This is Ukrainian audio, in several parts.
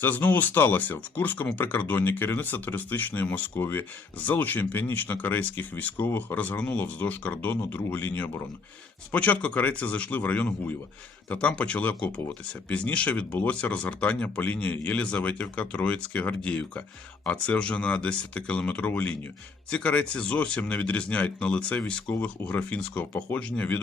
Це знову сталося в Курському прикордонні керівництво туристичної Московії з залученням північно-корейських військових розгорнуло вздовж кордону другу лінію оборони. Спочатку корейці зайшли в район Гуєва та там почали окопуватися. Пізніше відбулося розгортання по лінії Єлізаветівка, Троїцьке, Гордіївка, а це вже на 10-кілометрову лінію. Ці корейці зовсім не відрізняють на лице військових уграфінського походження від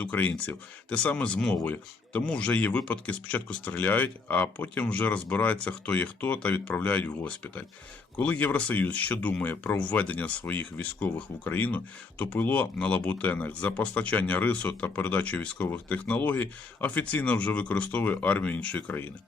українців, те саме з мовою. Тому вже є випадки, спочатку стріляють, а потім вже розбираються, хто є хто, та відправляють в госпіталь. Коли Євросоюз ще думає про введення своїх військових в Україну, то ПИЛО на лабутенах за постачання рису та передачу військових технологій офіційно вже використовує армію іншої країни.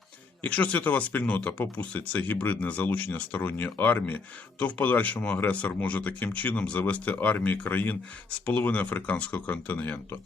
Якщо світова спільнота попустить це гібридне залучення сторонньої армії, то в подальшому агресор може таким чином завести армії країн з половини африканського контингенту.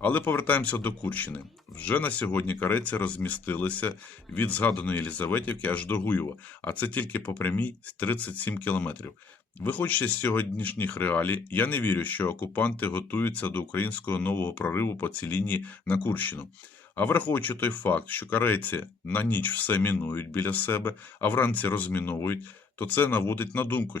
Але повертаємося до Курщини. Вже на сьогодні кареці розмістилися від згаданої Єлізаветівки аж до Гуєва, а це тільки по прямій 37 кілометрів. Виходячи з сьогоднішніх реалій, я не вірю, що окупанти готуються до українського нового прориву по цій лінії на Курщину. А враховуючи той факт, що корейці на ніч все мінують біля себе, а вранці розміновують, то це наводить на думку,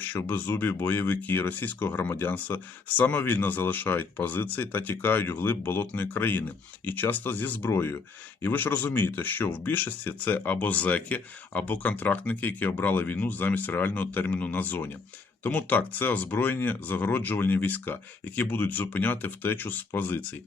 що беззубі бойовики російського громадянства самовільно залишають позиції та тікають вглиб болотної країни, і часто зі зброєю. І ви ж розумієте, що в більшості це або зеки, або контрактники, які обрали війну замість реального терміну на зоні. Тому так, це озброєні загороджувальні війська, які будуть зупиняти втечу з позицій.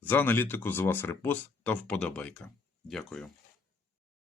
За аналітику з вас репост та вподобайка. Дякую.